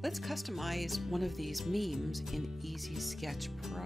Let's customize one of these memes in Easy Sketch Pro.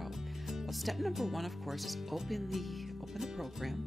Well, step number one, of course, is open the open the program,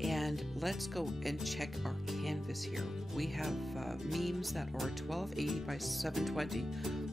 and let's go and check our canvas here. We have uh, memes that are 1280 by 720.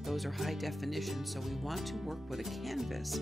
Those are high definition, so we want to work with a canvas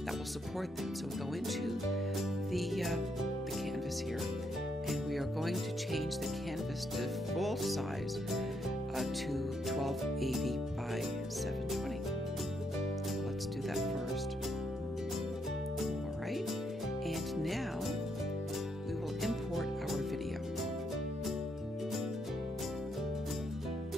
that will support them. So we go into the uh, the canvas here, and we are going to change the canvas to full size uh, to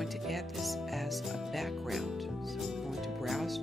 going to add this as a background. So I'm going to browse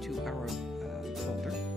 to our uh, folder.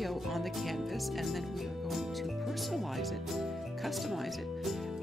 Video on the canvas, and then we are going to personalize it, customize it,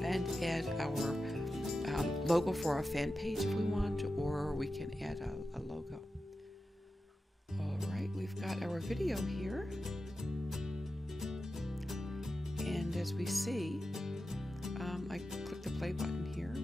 and add our um, logo for our fan page if we want, or we can add a, a logo. All right, we've got our video here. And as we see, um, I click the play button here.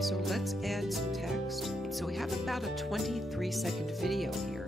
So let's add some text. So we have about a 23 second video here,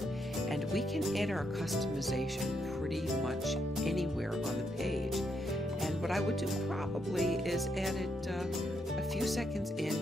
and we can add our customization pretty much anywhere on the page. And what I would do probably is add it uh, a few seconds in,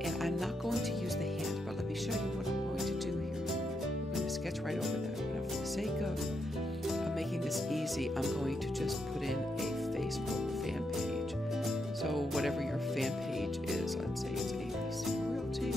and I'm not going to use the hand, but let me show you what I'm going to do here. I'm going to sketch right over that. Now, for the sake of, of making this easy, I'm going to just put in a Facebook fan page. So whatever your fan page is, let's say it's ABC Realty.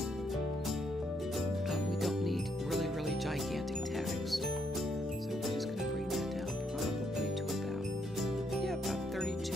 Um, we don't need really, really gigantic tags. So we're just going to bring that down probably to about, yeah, about 32.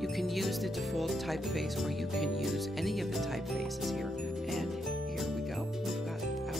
You can use the default typeface or you can use any of the typefaces here. And here we go. We've got our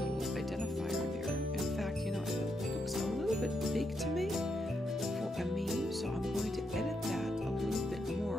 little identifier there. In fact, you know, it looks a little bit big to me for a meme, so I'm going edit that a little bit more.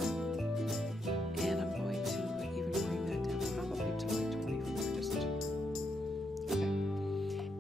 And I'm going to even bring that down probably to like 24, just okay.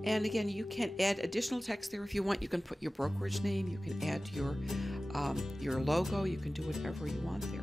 And again, you can add additional text there if you want. You can put your brokerage name. You can add your um, your logo. You can do whatever you want there.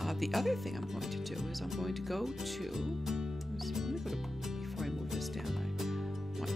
Uh, the other thing I'm going to do is I'm going to go to. Before I move this down.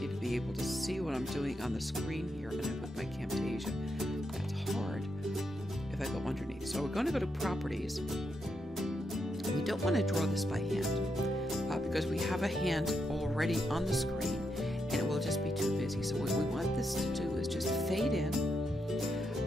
You to be able to see what I'm doing on the screen here, and I put my Camtasia. That's hard if I go underneath. So we're going to go to Properties. We don't want to draw this by hand uh, because we have a hand already on the screen and it will just be too busy. So what we want this to do is just fade in.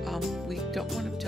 Um, we don't want to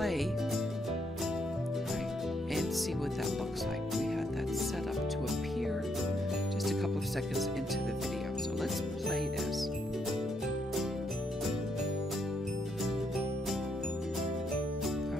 right, and see what that looks like. We had that set up to appear just a couple of seconds into the video. So let's play this.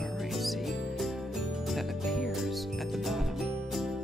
All right, see that appears at the bottom.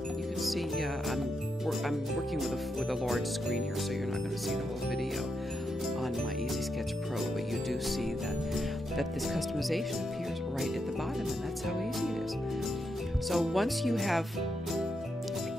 You can see uh, I'm I'm working with a with a large screen here, so you're not going to see the whole video on my Easy Sketch Pro, but you do see that that this customization bottom, and that's how easy it is. So once you have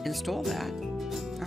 installed that,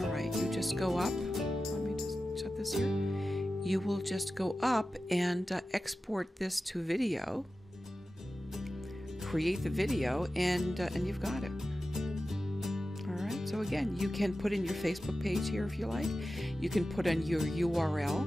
all right, you just go up. Let me just shut this here. You will just go up and uh, export this to video. Create the video, and uh, and you've got it. All right. So again, you can put in your Facebook page here if you like. You can put in your URL.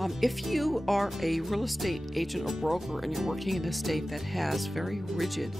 Um, if you are a real estate agent or broker and you're working in a state that has very rigid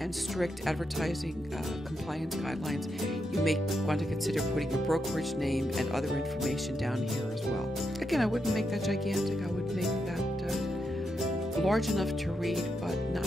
and strict advertising uh, compliance guidelines, you may want to consider putting your brokerage name and other information down here as well. again, I wouldn't make that gigantic. I would make that uh, large enough to read, but not,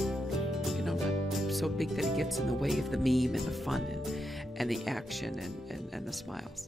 you know, not so big that it gets in the way of the meme and the fun and, and the action and, and, and the smiles.